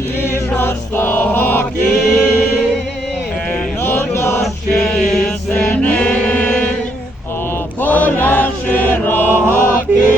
бої жорстокі, гинуть дощі і сини, а поля широкі.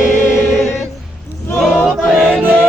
Зупини,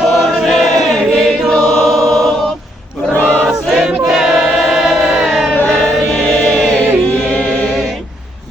Боже, війну, просим тебе, нині,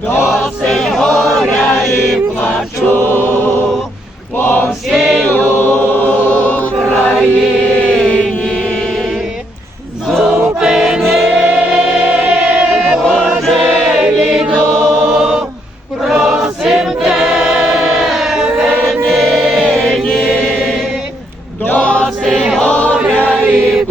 досить горя і плачу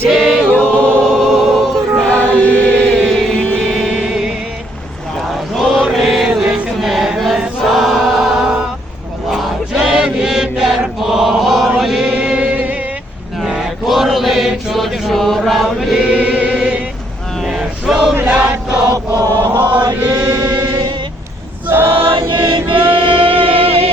всій Україні. Зажурились небеса, плаче вітер по не курличуть журавлі, не шумлять тополі.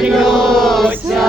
Льються.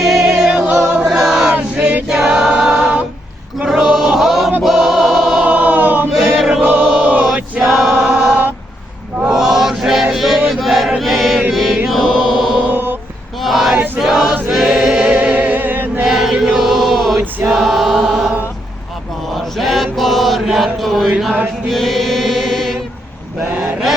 Заніміло враз життя, кругом бомби рвуться. Боже, відверни війну, хай сльози не льються. А Боже, порятуй наш дім,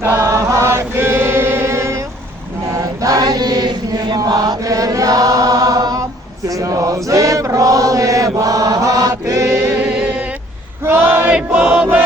солдатів, не дай їхнім матерям сльози проливати, хай повернуться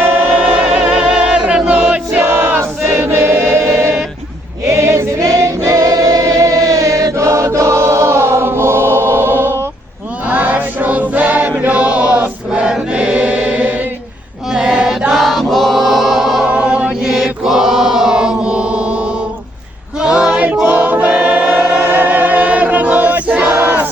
сини із війни додому, нашу землю сквернить,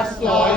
ます。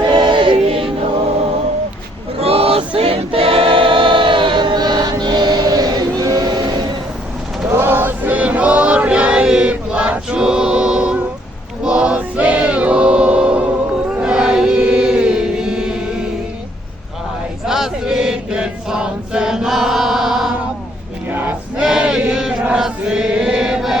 Сонце нам, ясне і красиве,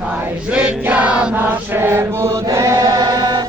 хай життя наше буде,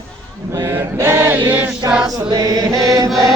мирне і щасливе,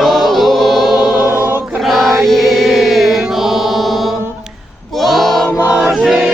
нашу Україну, поможи,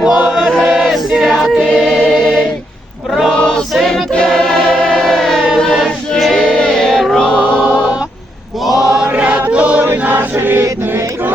Боже святий, просим тебе щиро, рідний.